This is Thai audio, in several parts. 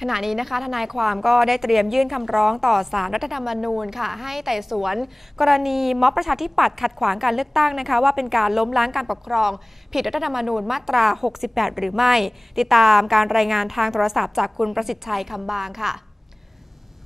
ขณะนี้นะคะทนายความก็ได้เตรียมยื่นคำร้องต่อสารรัฐธรรมนูญค่ะ ให้ไต่สวน กรณีม็อบประชาธิปัตย์ขัดขวางการเลือกตั้งนะคะ ว่าเป็นการล้มล้างการปกครอง ผิดรัฐธรรมนูญมาตรา 68 หรือไม่ ติดตามการรายงานทางโทรศัพท์จากคุณประสิทธิ์ชัยคำบางค่ะ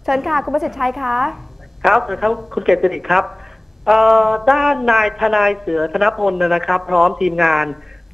เชิญค่ะ คุณประสิทธิ์ชัยคะครับสวัสดีครับคุณเกษริครับเอ่อด้านนายทนายเสือธนพลนะครับ พร้อมทีมงาน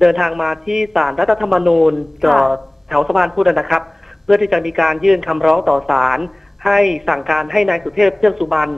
เดินทางมาที่ศาลรัฐธรรมนูญค่ะต่อแถวสะพานพุทธนะครับเพื่อที่จะมีการยื่นคำร้องต่อศาลให้สั่งการให้นายสุเทพเทือกสุบรรณ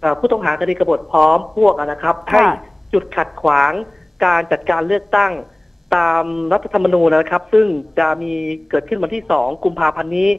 เอ่อผู้ต้องหาคดีกบฏพร้อมพวกนะครับให้จุดขัดขวางการจัดการเลือกตั้งตามรัฐธรรมนูญนะครับ ซึ่งจะมีเกิดขึ้นวันที่ 2 กุมภาพันธ์นี้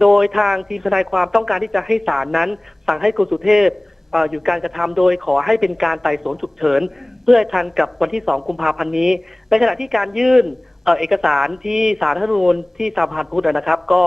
โดยทางทีมทนายความต้องการที่จะให้ศาลนั้น สั่งให้คุณสุเทพเอ่อหยุดการกระทำโดยขอให้เป็นการไต่สวนฉุกเฉิน เพื่อให้ทันกับวันที่ 2 กุมภาพันธ์นี้ ในขณะที่การยื่น เอ่อเอกสารที่สารรัฐธรรมนูญที่สาพานพุทธนะครับ ก็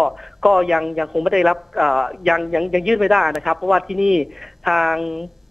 ก็ยังยังคงไม่ได้รับเอ่อยังยังยังยื่นไม่ได้นะครับ เพราะว่าที่นี่ทาง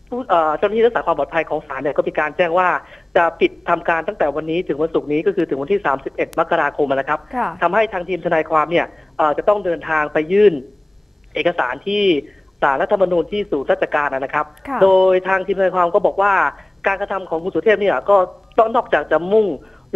ผู้เอ่อเจ้าหน้าที่รักษาความปลอดภัยของศาลเนี่ยก็มีการแจ้งว่าจะปิดทำการตั้งแต่วันนี้ถึงวันศุกร์นี้ก็คือถึงวันที่ 31 มกราคมนะครับค่ะทำให้ทางทีมทนายความเนี่ยเอ่อจะต้องเดินทางไปยื่น เอกสารที่ศาลรัฐธรรมนูญที่ศูนย์ราชการนะครับ ค่ะ โดยทางทีมทนายความก็บอกว่าการกระทำของคุณสุเทพเนี่ยก็ต้องนอกจากจะมุ่ง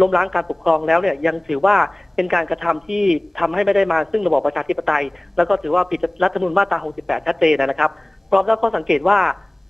ล้มล้างการปกครองแล้วเนี่ยยังถือว่าเป็นการกระทำที่ทำให้ไม่ได้มาซึ่งระบอบประชาธิปไตย แล้วก็ถือว่าผิดรัฐธรรมนูญมาตรา 68 ชัดเจนนะครับพร้อมแล้วก็สังเกตว่า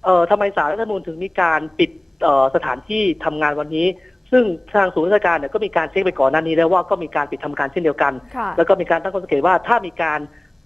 เอ่อทำไมศาลรัฐธรรมนูญถึงมีการปิดเอ่อสถานที่ทำงานวันนี้ ซึ่งทางศูนย์ราชการเนี่ยก็มีการเช็คไปก่อนหน้านี้แล้วว่าก็มีการปิดทำการเช่นเดียวกันค่ะแล้วก็มีการตั้งข้อสังเกตว่าถ้ามีการ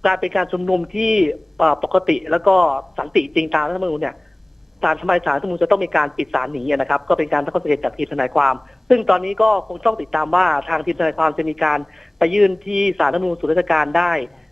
การเป็นการชุมนุมที่เอ่อปกติแล้วก็สันติจริงตามรัฐธรรมนูญเนี่ย ศาลทำไมศาลรัฐธรรมนูญจะต้องมีการปิดศาลหนีอะนะครับ ก็เป็นการตั้งข้อสังเกตจากทีมทนายความ ซึ่งตอนนี้ก็คงต้องติดตามว่าทางทีมทนายความจะมีการไปยื่นที่ศาลรัฐธรรมนูญศูนย์ราชการได้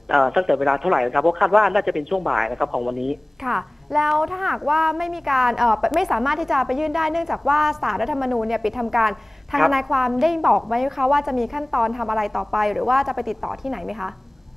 เอ่อตั้งแต่เวลาเท่าไหร่นะครับเพราะคาดว่าน่าจะเป็นช่วงบ่ายนะครับของวันนี้ค่ะ แล้วถ้าหากว่าไม่มีการเอ่อไม่สามารถที่จะไปยื่นได้เนื่องจากว่าสารรัฐธรรมนูญเนี่ยปิดทำการทางครัทบนายความได้บอกไหมคะว่าจะมีขั้นตอนทำอะไรต่อไป หรือว่าจะไปติดต่อที่ไหนไหมคะ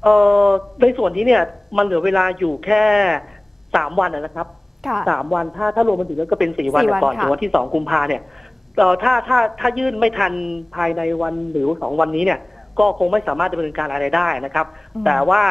เอ่อในส่วนนี้เนี่ยมันเหลือเวลาอยู่แค่สามวันนะครับ ค่ะ สามวันถ้าถ้ารวมมันถึงแล้วก็เป็นสี่วันสี่วันก่อนค่ะ ถึงวันที่สองกุมภาเนี่ยเอ่อถ้าถ้าถ้ายื่นไม่ทันภายในวันหรือสองวันนี้เนี่ย ก็คงไม่สามารถดำเนินการอะไรได้นะครับ อืม แต่ว่า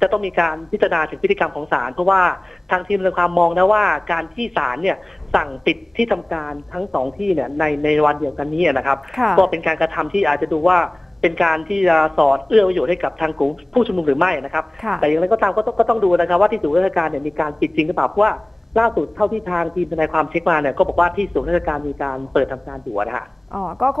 จะต้องมีการพิจารณาถึงพฤติกรรมของศาลเพราะว่าทางทีมทนายความมองนะว่าการที่ศาลเนี่ยสั่งปิดที่ทำการทั้งสองที่เนี่ยในในวันเดียวกันนี้นะครับ ค่ะ ก็เป็นการกระทำที่อาจจะดูว่าเป็นการที่จะสอดเอื้อประโยชน์ให้กับทางกลุ่มผู้ชุมนุมหรือไม่นะครับ ค่ะ แต่อย่างไรก็ตามก็ต้องก็ต้องดูนะครับ ว่าที่ศูนย์ราชการเนี่ยมีการปิดจริงหรือเปล่าเพราะว่า ล่าสุดเท่าที่ทางทีมทนายความเช็คมาเนี่ยก็บอกว่าที่ศูนย์ราชการมีการเปิดทำการอยู่นะฮะอ๋อก็ค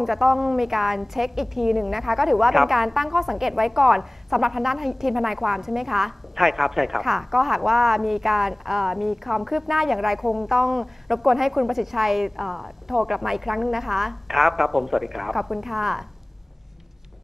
งจะต้องมีการเช็คอีกทีหนึ่งนะคะ ก็ถือว่าคเป็รันบการตั้งข้อสังเกตไว้ก่อนสำหรับทางด้านทีมทนายความใช่ไหมคะใช่ครับใช่ครับค่ะ ก็หากว่ามีการเอ่อมีความคืบหน้าอย่างไรคงต้องรบกวนให้คุณประสิทธิ์ชัยเอ่อโทรกลับมาอีกครั้งหนึงนะคะ ครับครับผมสวัสดีครับขอบคุณค่ะ